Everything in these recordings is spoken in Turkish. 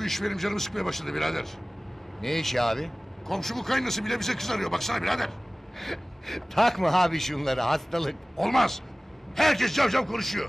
iş benim canımı sıkmaya başladı birader. Ne işi abi? Komşumun kaynası bile bize kız arıyor. Baksana birader. Takma abi şunları hastalık. Olmaz. Herkes cavcav konuşuyor.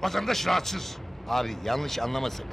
Vatandaş rahatsız. Abi yanlış anlamasın.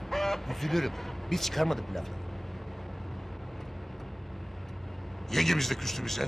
Üzülürüm. Biz çıkarmadık bu lafı. Yengemiz de küstü bize.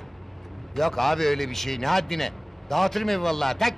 Yok abi öyle bir şey ne haddine. Dağıtırım evi vallahi tak.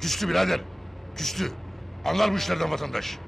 Küstü birader. Küstü. Anlar bu işlerden vatandaş.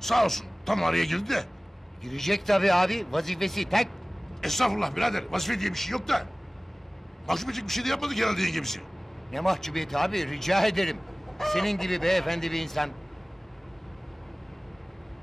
Sağ olsun. Tam araya girdi de. Girecek tabii abi vazifesi tak. Estağfurullah birader. Vazife diye bir şey yok da. Mahcup edecek bir şey de yapmadık herhalde yengemizi. Ne mahcubiyeti abi rica ederim. Senin gibi beyefendi bir insan.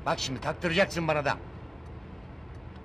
Bak şimdi taktıracaksın bana da.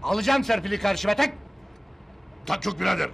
Alacağım Serpil'i karşıma tak. Tak yok birader.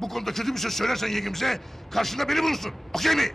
Bu konuda kötü bir söz söylersen yengemize karşında beni bulursun. Okey mi?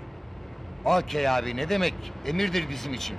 Okey abi ne demek? Emirdir bizim için.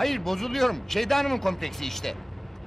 Hayır bozuluyorum. Şeyda Hanım'ın kompleksi işte.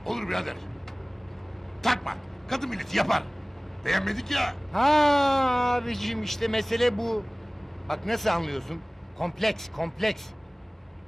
Olur birader. Takma. Kadın milleti yapar. Beğenmedik ya. Ha abicim işte mesele bu. Bak nasıl anlıyorsun? Kompleks, kompleks.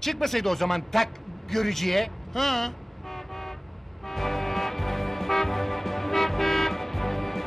Çıkmasaydı o zaman tak görücüye. Ha.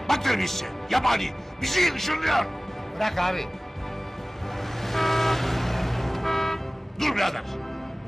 Bak terbiyesize. Yabani. Bizi ışınlıyor. Bırak abi. Dur birader.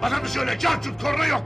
Vatandaş öyle cartut korna yok.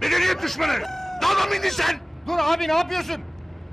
Medeniyet düşmanı. Dağdan mı indin sen? Dur abi ne yapıyorsun?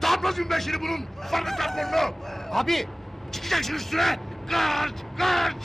Dağıtmaz ben seni bunun. Farklı tatlını. Abi Çıkacaksın üstüne. Kaç, kaç.